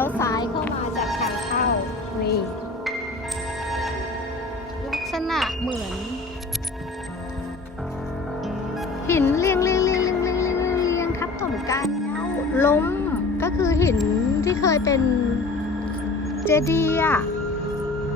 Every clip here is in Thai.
ยวซ้ายเข้ามาจากทางเข้านี่ลักษณะเหมือน หินเรียงเรียงเรียงเรียงเรียงเรียงเรียงครับถมกันแล้วล้มก็คือหินที่เคยเป็นเจดีย์อะ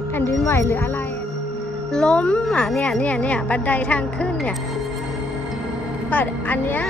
แผ่นดินไหวหรืออะไร ล้มอะเนี่ยเนี่ยเนี่ยบันไดทางขึ้นเนี่ยแต่อันเนี้ย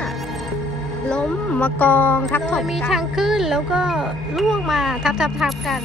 ล้มมากองทับถมมีทางขึ้นแล้วก็ล่วงมาทับทับทับกัน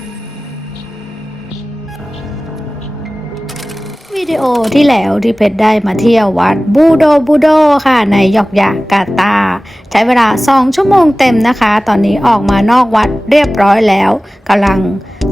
วิดีโอที่แล้วที่เพชรได้มาเที่ยววัดบูโดบูโดค่ะในยอกยากาตาร์ใช้เวลา 2 ชั่วโมงเต็มนะคะ ตอนนี้ออกมานอกวัดเรียบร้อยแล้วกำลัง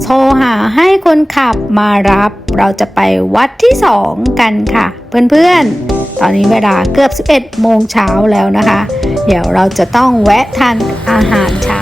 โทรหาให้คนขับมารับ เราจะไปวัดที่ 2 กันค่ะ เพื่อนๆ ตอนนี้เวลาเกือบ 11 โมงเช้าแล้วนะคะ เดี๋ยวเราจะต้องแวะทานอาหารเช้า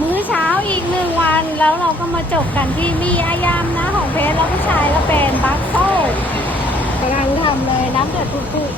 มื้อเช้าอีกหนึ่งวันแล้วเราก็มาจบกันที่มีอายามนะของเพชรแล้วผู้ชายก็เป็นบัคโซ่กำลังทำเลยน้ำเดือดปุด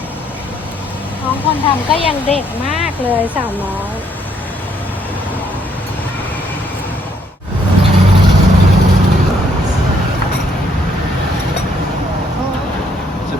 ๆน้องคนทำก็ยังเด็กมากเลยสาวน้อย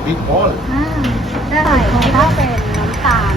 big ball. อ่าได้ของถ้าเป็นน้ำตาล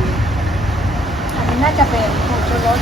อันนี้น่าจะเป็นผงชูรส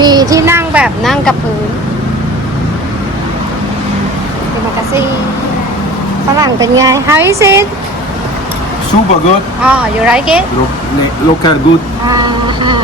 มีที่นั่ง แบบนั่งกับพื้นเป็นมากาซีฝรั่งเป็นไง How is it Super good. อ๋อ you like it Lo- le- local good. อ่าอ่า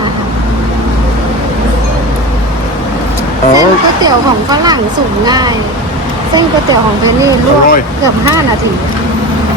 เส้น Oh, ก๋วยเตี๋ยวของฝรั่งสูงง่าย เส้นก๋วยเตี๋ยวของเพนนี่ลวกอร่อย เกือบห้านาที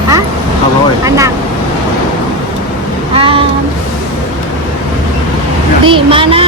อะ Aloy. อันหนักอ่าดีมานะ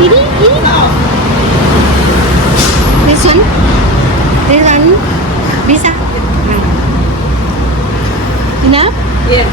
đi đi đi rồi đi Xuân đi Rắn đi Sắc Enough? Yeah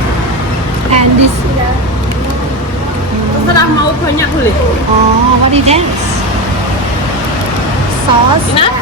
And this Rất ăn màu của nhạc lì Oh, what do you dance? Sauce Enough?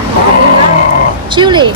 Chili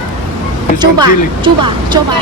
Chuba, chuba, chuba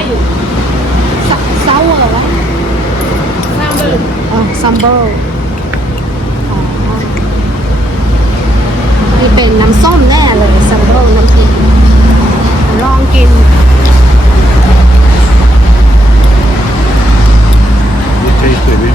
Sour Sambal Oh, sambal นี่เป็นน้ำส้มแน่เลย sambal น้ำพริกลองกิน You taste baby.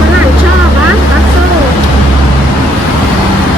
ฝรั่งชอบนะบัสโซ่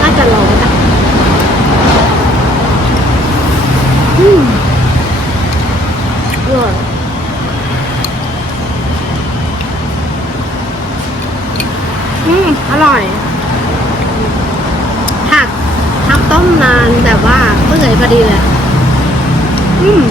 น่าจะร้อนอะอืมอร่อยอืม อร่อยผักทับต้มนานแต่ว่าเปื่อยพอดีเลย อืม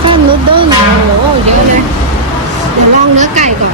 เส้นนูดเดิ้ลโอ้โหเยอะเลย เดี๋ยวลองเนื้อไก่ก่อน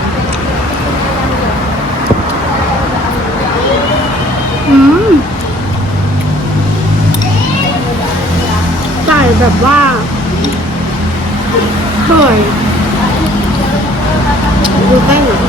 อืม ไก่ แบบว่าเปื่อยดูแป้งหน่อย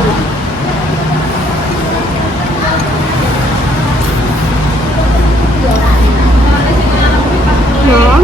หอม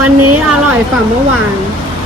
วันนี้อร่อยกว่าเมื่อวาน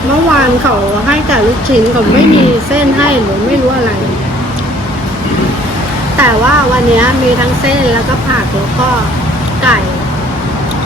เมื่อวานเขาให้แต่ลูกชิ้นเขาไม่มีเส้นให้หรือไม่รู้อะไร แต่ว่าวันนี้มีทั้งเส้นแล้วก็ผักแล้วก็ไก่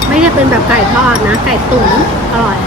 ไม่ได้เป็นแบบไก่ทอดนะ ไก่ตุ๋นอร่อย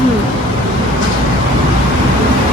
อืม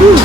อืม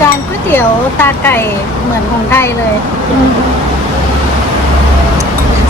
จานก๋วยเตี๋ยวตาไก่เหมือนของไทยเลย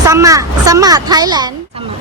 สมาสมาไทยแลนด์สมา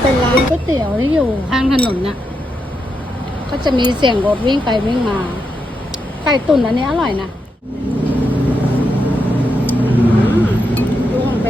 เป็นร้านก๋วยเตี๋ยวที่อยู่ข้างถนนน่ะ ก็จะมีเสียงรถวิ่งไปวิ่งมา ไก่ตุ๋นอันนี้อร่อยนะดูของเบ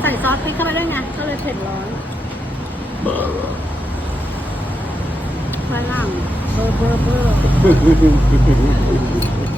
ใส่ซอสพริกเข้าไปด้วยไงก็เลยเผ็ดร้อนฝรั่งเบอเบอร์เบอร์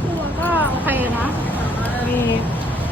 ตัวก็โอเคนะ มี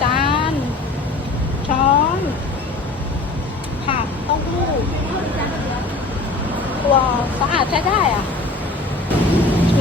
จาน ช้อน ผักเต้าหู้ ตัวสะอาดใช้ได้อะ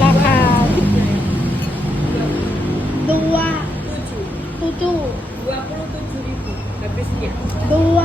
ราคาตัวตูจู27 ribu. Habisnya. ตัว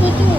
ตูจู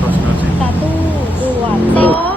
Cost nothing. ตาตู้ด่วนโต๊ะ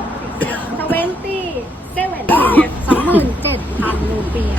ทเวนตี้เซเว่นสองหมื่นเจ็ดพันรูเปีย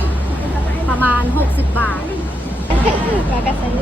ประมาณหกสิบบาทแล้วก็ซื้อ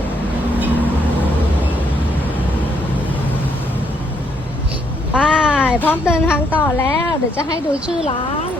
ไปพร้อมเดินทางต่อแล้ว เดี๋ยวจะให้ดูชื่อร้าน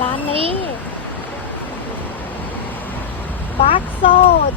ร้านนี้บักโซ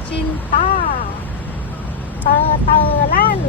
จินต้าเตอร์เตอร์ลั่น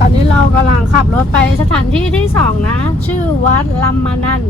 ตอนนี้เรากำลังขับรถไปสถานที่ที่สองนะ ชื่อวัดลัมมานัน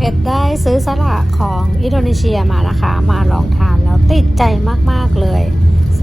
เอ็ดได้ซื้อสละของอินโดนีเซียมานะคะ มาลองทานแล้วติดใจมาก ๆ เลย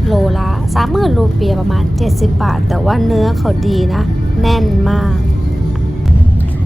โลละสามหมื่นรูเปียประมาณ 70 บาท แต่ว่าเนื้อเขาดีนะ แน่นมาก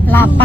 หลับไป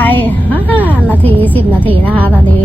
5 นาที 10 นาทีนะคะ ตอนนี้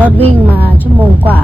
รถวิ่งมาชั่วโมงกว่า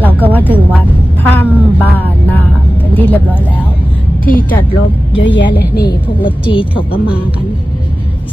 เราก็มาถึงวัดพรัมบานาเป็นที่เรียบร้อยแล้ว ที่จอดรถเยอะแยะเลยนี่พวกรถจีดเขาก็มากัน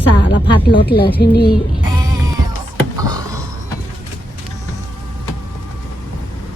สารพัดรถเลยที่นี่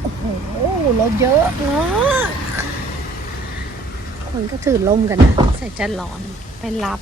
โอ้โหรถเยอะมาก คนก็ถือล่มกันนะใส่จะร้อนไปรับ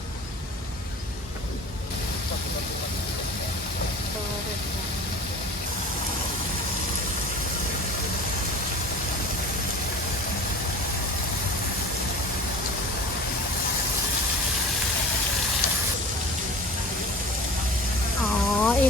อ๋อ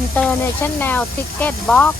International Ticket Box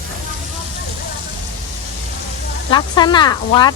ลักษณะวัด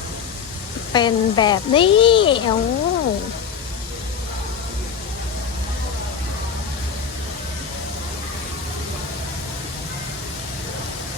เป็นแบบนี้โอ้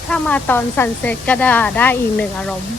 ถ้ามาตอนซันเซ็ตก็ได้ได้อีกหนึ่งอารมณ์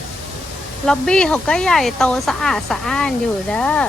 ล็อบบี้เขาก็ใหญ่โตสะอาดสะอ้านอยู่เด้อ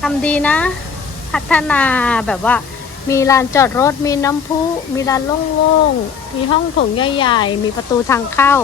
ทำดีนะ พัฒนาแบบว่า มีลานจอดรถมีน้ำพุ มีลานโล่งๆ มีห้องโถงใหญ่ๆ มีประตูทางเข้า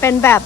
เป็นแบบ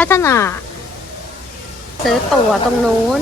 พัฒนา ซื้อตั๋วตรงนู้น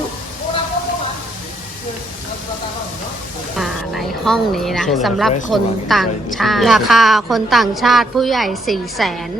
อ่าในห้องนี้นะสำหรับคนต่างชาติ ราคาคนต่างชาติผู้ใหญ่สี่แสน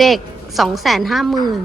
เด็กสองแสนห้าหมื่น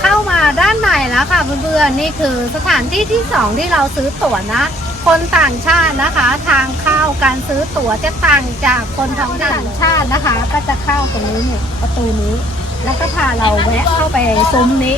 เข้ามาด้านในแล้วค่ะเพื่อนๆนี่คือสถานที่ที่สองที่เราซื้อตั๋วนะ คนต่างชาตินะคะ ทางเข้าการซื้อตั๋วจะต่างจากคนท้องถิ่นต่างชาตินะคะ ก็จะเข้าตรงนี้เนี่ยประตูนี้ แล้วก็พาเราแวะเข้าไปซุ้มนี้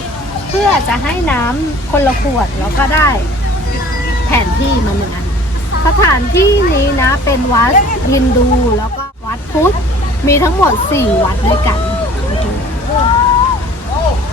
เพื่อจะให้น้ำคนละขวดแล้วก็ได้แผนที่มาหนึ่งอันสถานที่นี้นะเป็นวัดฮินดูแล้วก็วัดพุทธมีทั้งหมด 4 วัดด้วยกัน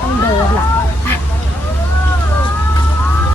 ต้องเดินหล่ะ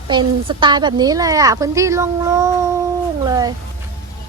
เป็นสไตล์แบบนี้เลยอะ พื้นที่โล่งๆเลย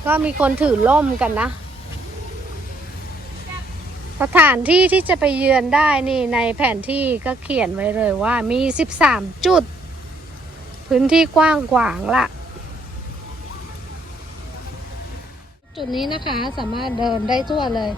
ก็มีคนถือล่มกันนะ สถานที่ที่จะไปเยือนได้นี่ในแผนที่ก็เขียนไว้เลยว่ามี 13 จุด พื้นที่กว้างขวางละจุดนี้นะคะสามารถเดินได้ทั่วเลย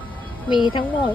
มีทั้งหมด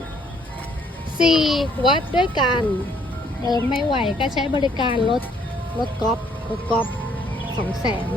4 วัดด้วยกัน เดินไม่ไหวก็ใช้บริการรถรถกอล์ฟรถกอล์ฟสองแสน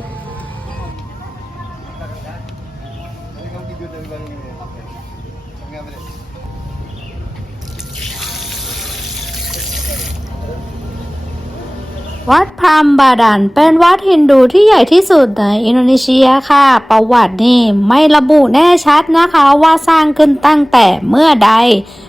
วัดพรามบาดันเป็นวัดฮินดูที่ใหญ่ที่สุดในอินโดนีเซียค่ะ ประวัตินี่ไม่ระบุแน่ชัดนะคะว่าสร้างขึ้นตั้งแต่เมื่อใด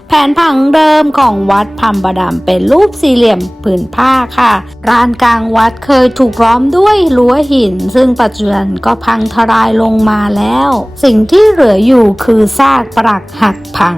แผนผังเดิมของวัดพรามบาดันเป็นรูปสี่เหลี่ยมผืนผ้าค่ะลานกลางวัดเคยถูกล้อมด้วยรั้วหิน ซึ่งปัจจุบันก็พังทลายลงมาแล้ว สิ่งที่เหลืออยู่คือซากปรักหักพัง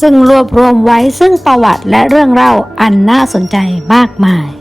ซึ่งรวบรวมไว้ซึ่งประวัติและเรื่องเล่าอันน่าสนใจมากมาย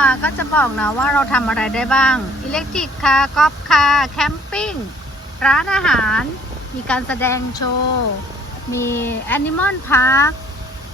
มาก็จะบอกนะว่าเราทำอะไรได้บ้าง อิเล็กทริกคาร์กอล์ฟคาร์แคมปิ้ง ร้านอาหาร มีการแสดงโชว์ มีแอนิมอลพาร์ค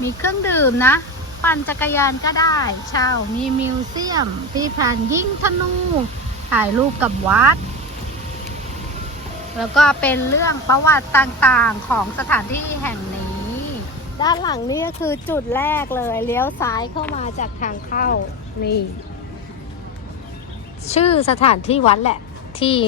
มีเครื่องดื่มนะ ปั่นจักรยานก็ได้เช่ามีมิวเซียมตีแผ่นยิงธนู ถ่ายรูปกับวัด แล้วก็เป็นเรื่องประวัติต่างๆของสถานที่แห่งนี้ด้านหลังนี่ก็คือจุดแรกเลย เลี้ยวซ้ายเข้ามาจากทางเข้า นี่ ชื่อสถานที่วัดแหละ ที่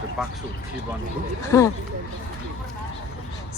The Baksu Kibon.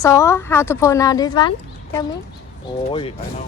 so how to pronounce this one tell me Oh, I know.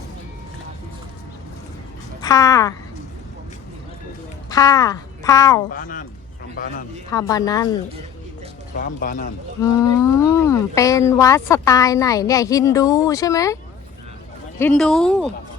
พาพาพาว Banan. From Banan. พาบานัน From Banan. อืม เป็นวัดสไตล์ไหนเนี่ย ฮินดูใช่ไหม ฮินดู Yeah.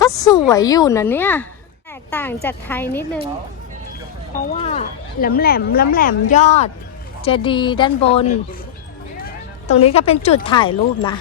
ก็สวยอยู่นะเนี่ย แตกต่างจากไทยนิดนึง เพราะว่าแหลมแหลมแหลมแหลมยอด จะดีด้านบน ตรงนี้ก็เป็นจุดถ่ายรูปนะ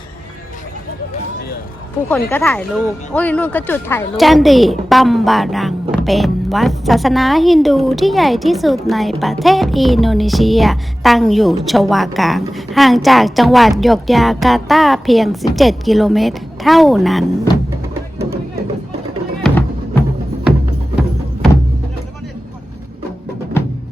ผู้คนก็ถ่ายรูป โอ้ยนู่นก็จุดถ่ายรูป จันดิปัมบารัง เป็นวัดศาสนาฮินดูที่ใหญ่ที่สุดในประเทศอินโดนีเซีย ตั้งอยู่ชวากาง ห่างจากจังหวัดยกยาการ์ตาเพียง 17 กิโลเมตรเท่านั้น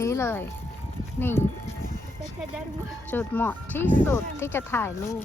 นี้เลย นี่ จุดเหมาะที่สุดที่จะถ่ายรูป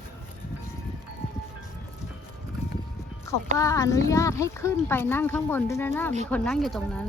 เขาก็อนุญาตให้ขึ้นไปนั่งข้างบนด้วยนะนะมีคนนั่งอยู่ตรงนั้น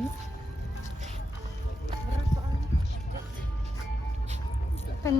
เป็น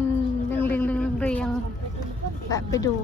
เรียงเรียงเรียงเรียงแบบไปดู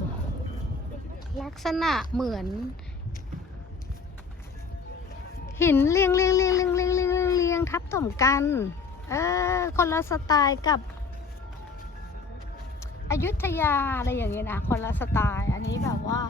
ลักษณะเหมือน หินเรียงเรียงเรียงเรียงเรียงเรียงทับต่อมกัน เออคนละสไตล์กับอยุธยาอะไรอย่างเงี้ยนะคนละสไตล์ อันนี้แบบว่า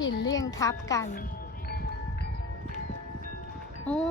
หินเรียงทับกัน โอ้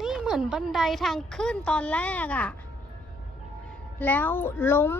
นี่เหมือนบันไดทางขึ้นตอนแรกอะ่ะ แล้วล้ม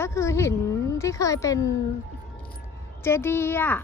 ก็คือหินที่เคยเป็นเจดีย์อะ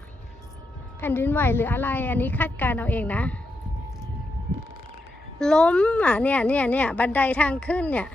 แผ่นดินไหวหรืออะไร อันนี้คาดการเอาเองนะ ล้มอะเนี่ยเนี่ยเนี่ยบันไดทางขึ้นเนี่ย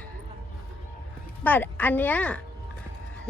บัดอันเนี้ย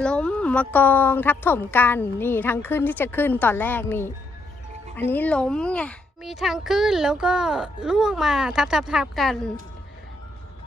ล้มมากองทับถมกันนี่ทางขึ้นที่จะขึ้นตอนแรกนี่ อันนี้ล้มไงมีทางขึ้นแล้วก็ล่วงมาทับทับทับกัน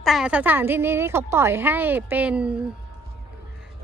แต่สถานที่นี้นี่เขาปล่อยให้เป็น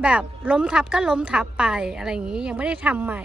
แบบล้มทับก็ล้มทับไปอะไรอย่างนี้ยังไม่ได้ทำใหม่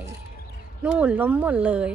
นู่นล้มหมดเลย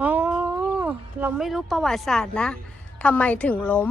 อ๋อเราไม่รู้ประวัติศาสตร์นะ ทำไมถึงล้ม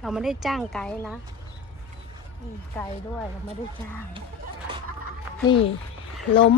เราไม่ได้จ้างไกด์นะไกด์ด้วยเราไม่ได้จ้าง นี่ ล้ม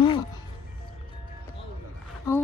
อ๋อ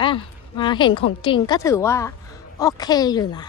อะมาเห็นของจริงก็ถือว่า โอเคอยู่นะ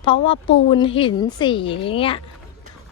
เพราะว่าปูนหินสีเงี้ย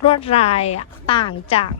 รวดลายอะต่างจาก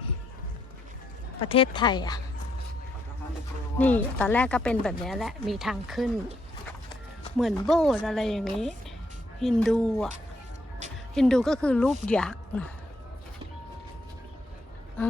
ประเทศไทยอะนี่ตอนแรกก็เป็นแบบนี้แหละ มีทางขึ้น เหมือนโบสถ์อะไรอย่างนี้ ฮินดูอะ ฮินดูก็คือรูปยักษ์นะอ่า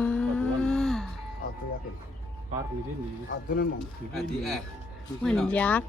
เหมือนยักษ์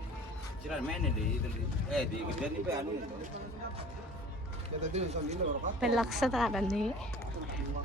เป็นลักษณะแบบนี้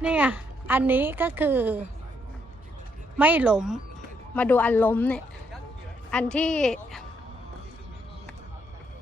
นี่ไงอันนี้ก็คือ ไม่ล้ม มาดูอันล้มเนี่ย อันที่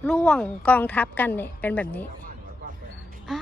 ล่วงกองทับกันเนี่ยเป็นแบบนี้อ่า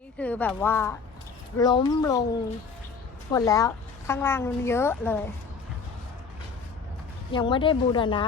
นี่คือแบบว่า ล้มลงหมดแล้วข้างล่างนั้นเยอะเลย ยังไม่ได้บูรณะ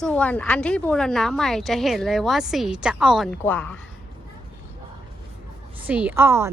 ส่วนอันที่บูรณะใหม่จะเห็นเลยว่าสีจะอ่อนกว่า สีอ่อน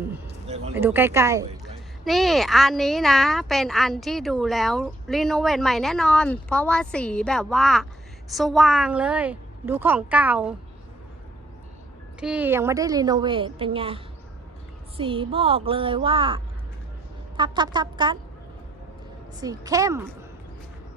ไปดูใกล้ ๆ นี่อันนี้นะ เป็นอันที่ดูแล้วรีโนเวทใหม่แน่นอน เพราะว่าสีแบบว่าสว่างเลย ดูของเก่า ที่ยังไม่ได้รีโนเวทเป็นไง สีบอกเลยว่า ทับทับทับกัน สีเข้ม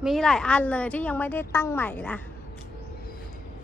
มีหลายอันเลยที่ยังไม่ได้ตั้งใหม่นะ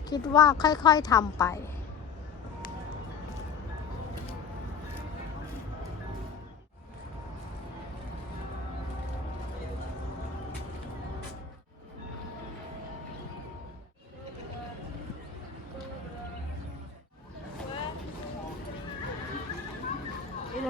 คิดว่าค่อยๆทำไป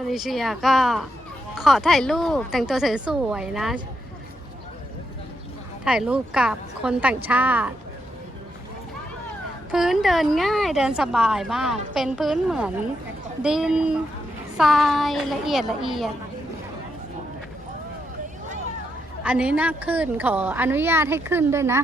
โนีเซียก็ขอถ่ายรูปแต่งตัวสวยๆนะ ถ่ายรูปกับคนต่างชาติ พื้นเดินง่ายเดินสบายมาก เป็นพื้นเหมือนดินทรายละเอียดละเอียด อันนี้น่าขึ้นขออนุญาตให้ขึ้นด้วยนะ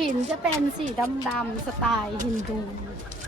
หิน จะเป็นสีดำๆสไตล์ฮินดู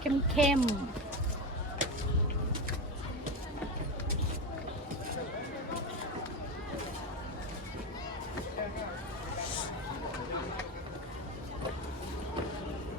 เข้มๆ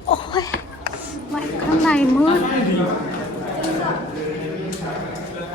โอ้ยไม่ข้างในมืด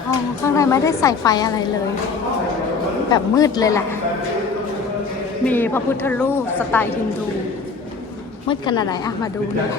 อ๋อข้างในไม่ได้ใส่ไฟอะไรเลย แบบมืดเลยแหละ มีพระพุทธรูปสไตล์ฮินดู มืดขนาดไหนอะมาดูเลย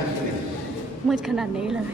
มืดขนาดนี้เลย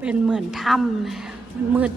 เป็นเหมือนถ้ำเลยมันมืด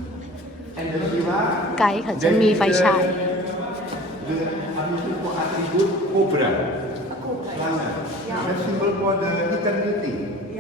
ไกด์เขาจะมีไฟฉาย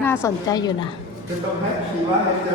น่าสนใจอยู่นะ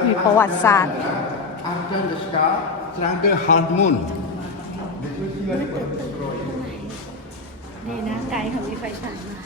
มีประวัติศาสตร์ after the star, terang the half moon. นี่นะไกด์เขามีไฟฉายมา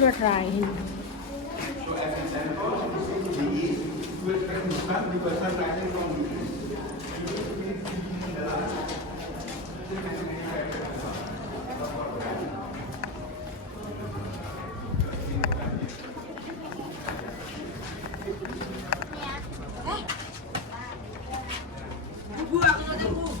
ลวดลายฮินดู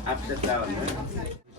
Upside down.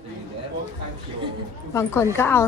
บางคนก็เอา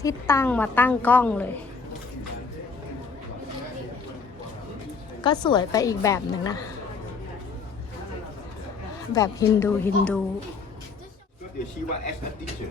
ที่ตั้งมาตั้งกล้องเลย ก็สวยไปอีกแบบหนึ่งนะ แบบฮินดูฮินดู Got your Shiva as a teacher.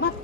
But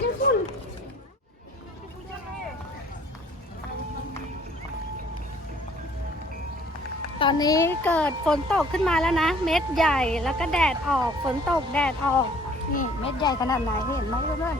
ตอนนี้เกิดฝนตกขึ้นมาแล้วนะ เม็ดใหญ่แล้วก็แดดออก ฝนตกแดดออก นี่เม็ดใหญ่ขนาดไหนเห็นไหมเพื่อน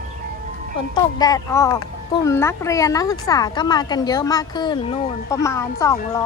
ๆฝนตกแดดออก กลุ่มนักเรียนนักศึกษาก็มากันเยอะมากขึ้นนู่นประมาณ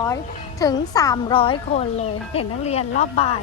200 ถึง 300 คนเลย เห็นนักเรียนรอบบ่าย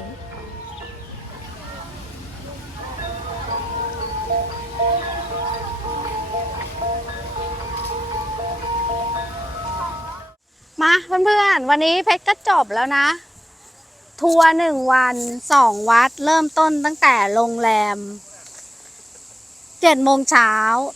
มาเพื่อนๆ วันนี้เพชรก็จบแล้วนะ ทัวร์หนึ่งวันสองวัดเริ่มต้นตั้งแต่โรงแรมเจ็ดโมงเช้า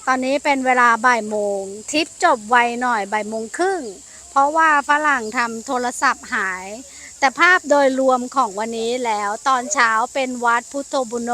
ตอนนี้เป็นเวลาบ่ายโมงทริปจบไวหน่อยบ่ายโมงครึ่ง เพราะว่าฝรั่งทำโทรศัพท์หาย แต่ภาพโดยรวมของวันนี้แล้วตอนเช้าเป็นวัดพุทโธบุโน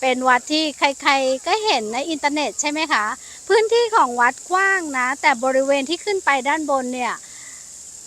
เป็นวัดที่ใครๆ ก็เห็นในอินเทอร์เน็ตใช่ไหมคะ พื้นที่ของวัดกว้างนะ แต่บริเวณที่ขึ้นไปด้านบนเนี่ย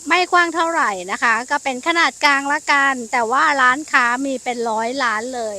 ไม่กว้างเท่าไหร่นะคะ ก็เป็นขนาดกลางละกัน แต่ว่าร้านค้ามีเป็นร้อยร้านเลย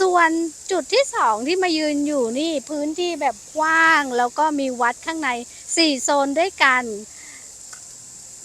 ส่วนจุดที่สองที่มายืนอยู่นี่พื้นที่แบบกว้าง แล้วก็มีวัดข้างในสี่โซนด้วยกัน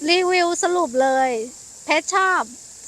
รีวิวสรุปเลย เพชรชอบ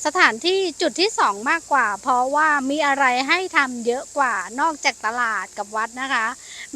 สถานที่จุดที่สองมากกว่า เพราะว่ามีอะไรให้ทำเยอะกว่านอกจากตลาดกับวัดนะคะ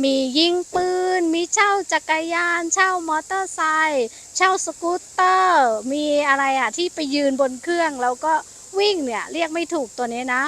มียิงปืน มีเช่าจักรยาน เช่ามอเตอร์ไซค์เช่าสกูตเตอร์ มีอะไรอะที่ไปยืนบนเครื่องแล้วก็วิ่งเนี่ยเรียกไม่ถูกตัวนี้นะ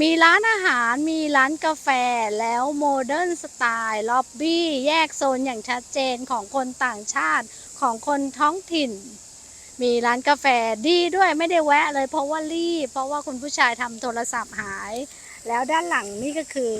มีร้านอาหารมีร้านกาแฟแล้วโมเดิร์นสไตล์ล็อบบี้แยกโซนอย่างชัดเจนของคนต่างชาติของคนท้องถิ่น มีร้านกาแฟดีด้วยไม่ได้แวะเลยเพราะว่ารีบ เพราะว่าคุณผู้ชายทำโทรศัพท์หาย แล้วด้านหลังนี่ก็คือ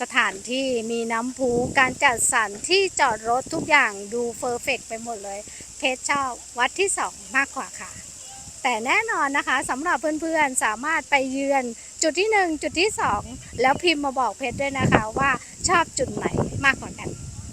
สถานที่มีน้ำพุการจัดสรรที่จอดรถทุกอย่างดูเฟอร์เฟกไปหมดเลย เพชรชอบวัดที่สองมากกว่าค่ะ แต่แน่นอนนะคะสำหรับเพื่อนๆสามารถไปเยือนจุดที่หนึ่งจุดที่สองแล้วพิมพ์มาบอกเพชรด้วยนะคะว่าชอบจุดไหนมากกว่ากัน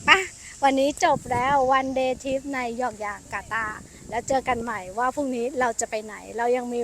ปะวันนี้จบแล้ววันเดย์ทริปในยอกยางกาตา แล้วเจอกันใหม่ว่าพรุ่งนี้เราจะไปไหน เรายังมี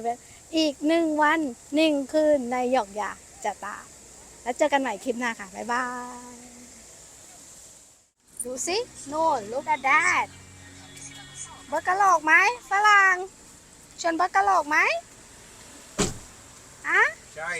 อีกหนึ่งวันหนึ่งคืนในยอกยางกาตา แล้วเจอกันใหม่คลิปหน้าค่ะ บ๊ายบาย ดูสิ โน่นลูกแดดเบิร์กกะโหลกไหมฝรั่งชวนเบิร์กกะโหลกไหมอะ Chai.